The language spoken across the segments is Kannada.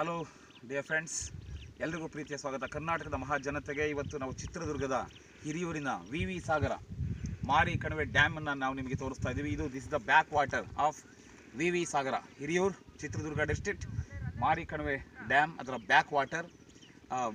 ಹಲೋ ಡಿಯರ್ ಫ್ರೆಂಡ್ಸ್ ಎಲ್ರಿಗೂ ಪ್ರೀತಿಯ ಸ್ವಾಗತ. ಕರ್ನಾಟಕದ ಮಹಾಜನತೆಗೆ ಇವತ್ತು ನಾವು ಚಿತ್ರದುರ್ಗದ ಹಿರಿಯೂರಿನ ವಿ ವಿ ಸಾಗರ, ಮಾರಿ ಕಣಿವೆ ಡ್ಯಾಮನ್ನು ನಾವು ನಿಮಗೆ ತೋರಿಸ್ತಾ ಇದ್ದೀವಿ. ಇದು this the backwater of V V Sagara, Hiriyur, Chitradurga district Mari Kanive dam ಅದರ ಬ್ಯಾಕ್ ವಾಟರ್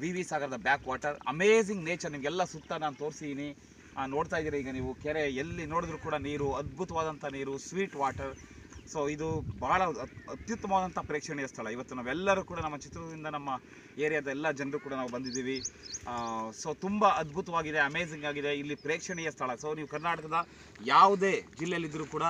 ವಿ ವಿ ಸಾಗರದ ಬ್ಯಾಕ್ ವಾಟರ್ ಅಮೇಝಿಂಗ್ ನೇಚರ್ ನಿಮಗೆಲ್ಲ ಸುತ್ತ ನಾನು ತೋರಿಸಿದ್ದೀನಿ ನೋಡ್ತಾ ಇದ್ದೀರಿ ಈಗ ನೀವು. ಕೆರೆ ಎಲ್ಲಿ ನೋಡಿದ್ರು ಕೂಡ ನೀರು, ಅದ್ಭುತವಾದಂಥ ನೀರು ಸ್ವೀಟ್ ವಾಟರ್ ಸೊ ಇದು ಅತ್ಯುತ್ತಮವಾದಂತಹ ಅತ್ಯುತ್ತಮವಾದಂಥ ಪ್ರೇಕ್ಷಣೀಯ ಸ್ಥಳ. ಇವತ್ತು ನಾವೆಲ್ಲರೂ ಕೂಡ ನಮ್ಮ ಚಿತ್ರದುರ್ಗದಿಂದ ನಮ್ಮ ಏರಿಯಾದ ಎಲ್ಲ ಜನರು ಕೂಡ ನಾವು ಬಂದಿದ್ದೀವಿ. ಸೊ ತುಂಬ ಅದ್ಭುತವಾಗಿದೆ ಅಮೇಝಿಂಗ್ ಆಗಿದೆ. ಇಲ್ಲಿ ಪ್ರೇಕ್ಷಣೀಯ ಸ್ಥಳ. ಸೊ ನೀವು ಕರ್ನಾಟಕದ ಯಾವುದೇ ಜಿಲ್ಲೆಯಲ್ಲಿದ್ದರೂ ಕೂಡ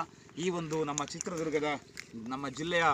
ಈ ಒಂದು ನಮ್ಮ ಚಿತ್ರದುರ್ಗದ ನಮ್ಮ ಜಿಲ್ಲೆಯ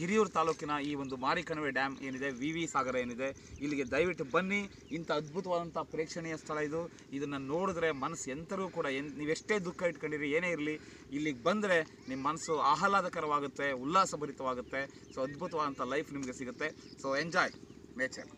ಹಿರಿಯೂರು ತಾಲೂಕಿನ ಈ ಒಂದು ಮಾರಿಕಣವೆ ಡ್ಯಾಮ್ ಏನಿದೆ ವಿ ವಿ ಸಾಗರ ಏನಿದೆ, ಇಲ್ಲಿಗೆ ದಯವಿಟ್ಟು ಬನ್ನಿ. ಇಂಥ ಅದ್ಭುತವಾದಂಥ ಪ್ರೇಕ್ಷಣೀಯ ಸ್ಥಳ ಇದು. ಇದನ್ನು ನೋಡಿದ್ರೆ ಮನಸ್ಸು ಎಂತರೂ ಕೂಡ ಎನ್, ನೀವೆಷ್ಟೇ ದುಃಖ ಇಟ್ಕೊಂಡಿರಿ, ಏನೇ ಇರಲಿ, ಇಲ್ಲಿಗೆ ಬಂದರೆ ನಿಮ್ಮ ಮನಸ್ಸು ಆಹ್ಲಾದಕರವಾಗುತ್ತೆ, ಉಲ್ಲಾಸಭರಿತವಾಗುತ್ತೆ. ಸೊ ಅದ್ಭುತವಾದಂಥ ಲೈಫ್ ನಿಮಗೆ ಸಿಗುತ್ತೆ. So enjoy nature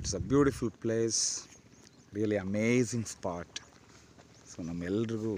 it's a beautiful place really amazing spot so ನಮ್ಮೆಲ್ರಿಗೂ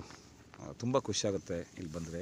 ತುಂಬ ಖುಷಿಯಾಗುತ್ತೆ ಇಲ್ಲಿ ಬಂದರೆ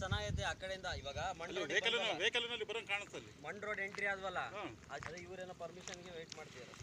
ಚೆನ್ನಾಗೈತೆ ಆ ಕಡೆಯಿಂದ ಇವಾಗ ಮಣ್ ರೋಡ್ ಎಂಟ್ರಿ ಆದ್ವಲ್ಲ ಅದೇ ಇವರೇನೋ ಪರ್ಮಿಷನ್ಗೆ ವೇಟ್ ಮಾಡ್ತಿದ್ದಾರೆ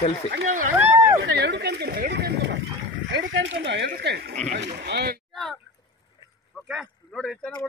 ಸೆಲ್ಫಿ ಓಕೆ ನೋಡಿ ಎಷ್ಟು ಚೆನ್ನಾಗಿ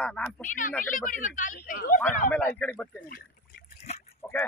ಅಲ್ಲ ನಾನು ಫಸ್ಟ್ ನೀನು ಆ ಕಡೆ ಬರ್ತೀನಿ. ಮಾಡಿ ಆಮೇಲೆ ಈ ಕಡೆಗೆ ಬರ್ತೀನಿ. ಓಕೆ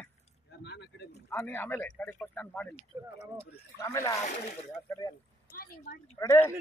ಹಾಂ ನೀ ಆಮೇಲೆ ಕಡೆ ಫಸ್ಟ್ ನಾನು ಮಾಡಿಲ್ಲ ಆಮೇಲೆ ಆ ಕಡೆ ಬರ್ರಿ ಆ ಕಡೆ ರೆಡಿ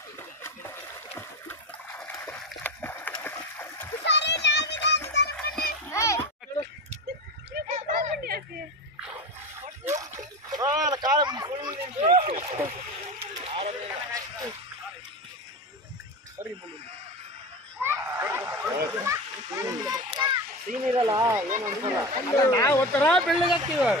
ನಾವು ಒಂಥರ ಬೆಳ್ಳಗಾಗ್ತೀವಿ ಇವಾಗ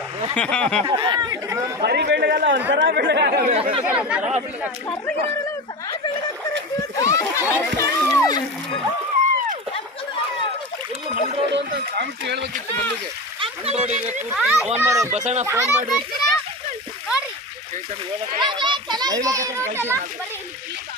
ಬರೀ ಬೆಳ್ಳಗಲ್ಲ ಒಂಥರ ಮಣ್ ರೋಡು ಅಂತ ಕಾಮಿಟಿ ಹೇಳ್ಬೇಕಿತ್ತು ಮಲ್ಲಿಗೆ ಫೋನ್ ಮಾಡಿ ಬಸಣ್ಣ ಫೋನ್ ಮಾಡ್ರಿ ಲೊಕೇಶನ್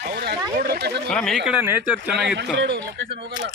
ಮೇಡಮ್ ಈ ಕಡೆ ನೇಚರ್ ಚೆನ್ನಾಗಿತ್ತು. ರೋಡ್ ಲೊಕೇಶನ್ ಹೋಗಲ್ಲ